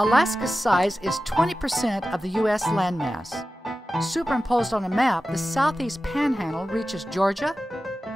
Alaska's size is 20% of the U.S. landmass. Superimposed on a map, the southeast panhandle reaches Georgia,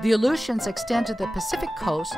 the Aleutians extend to the Pacific coast,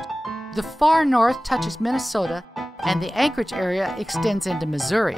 the far north touches Minnesota, and the Anchorage area extends into Missouri.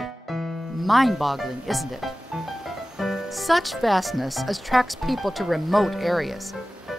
Mind boggling, isn't it? Such vastness attracts people to remote areas,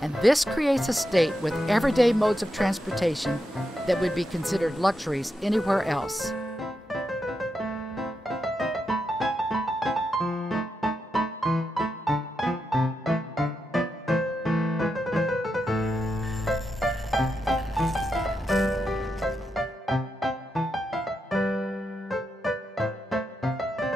and this creates a state with everyday modes of transportation that would be considered luxuries anywhere else.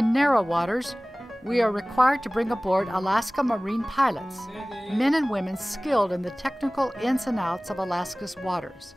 In narrow waters, we are required to bring aboard Alaska Marine pilots, men and women skilled in the technical ins and outs of Alaska's waters.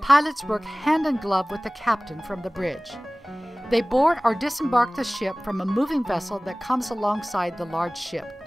Pilots work hand in glove with the captain from the bridge. They board or disembark the ship from a moving vessel that comes alongside the large ship.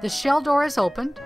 The shell door is opened,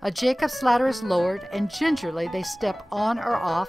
a Jacob's ladder is lowered, and gingerly they step on or off,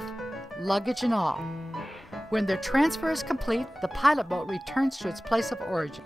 luggage and all. When the transfer is complete, the pilot boat returns to its place of origin.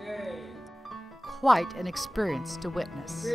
Quite an experience to witness.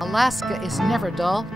Alaska is never dull.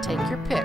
Take your pick.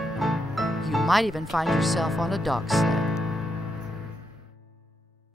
You might even find yourself on a dog sled.